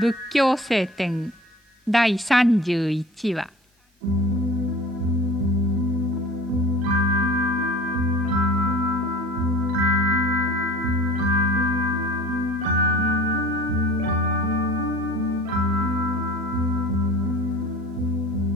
仏教聖典第31話。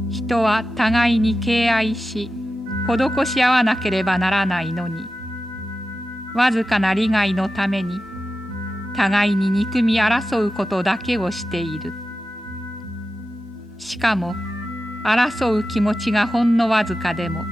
人は互いに敬愛し施し合わなければならないのにわずかな利害のために互いに憎み争うことだけをしている。しかも争う気持ちがほんのわずかでも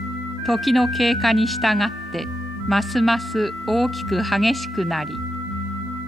時の経過に従ってますます大きく激しくなり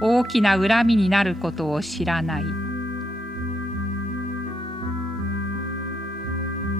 大きな恨みになることを知らない。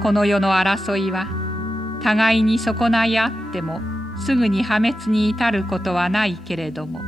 この世の争いは互いに損ない合ってもすぐに破滅に至ることはないけれども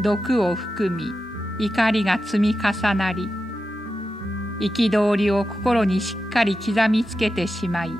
毒を含み怒りが積み重なり憤りを心にしっかり刻みつけてしまい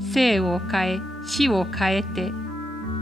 生を変え死を変えて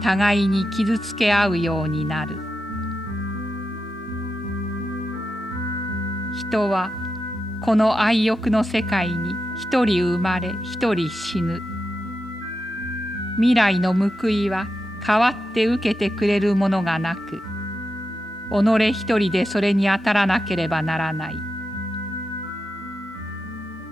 互いに傷つけ合うようになる。人はこの愛欲の世界に一人生まれ一人死ぬ。未来の報いは代わって受けてくれるものがなく己一人でそれに当たらなければならない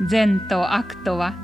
善と悪とは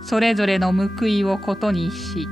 それぞれの報いをことにし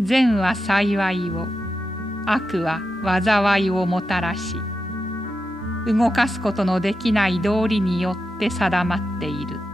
善は幸いを悪は災いをもたらし動かすことのできない道理によって定まっている。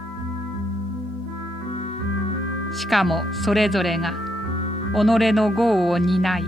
しかもそれぞれが己の業を担い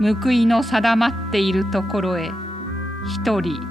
報いの定まっているところへ一人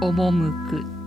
赴く。